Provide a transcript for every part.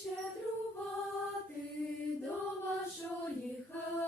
щедрувати до вашої хати.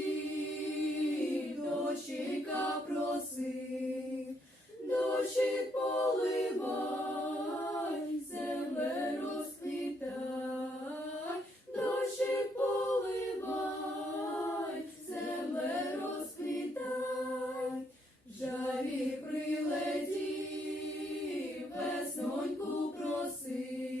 see.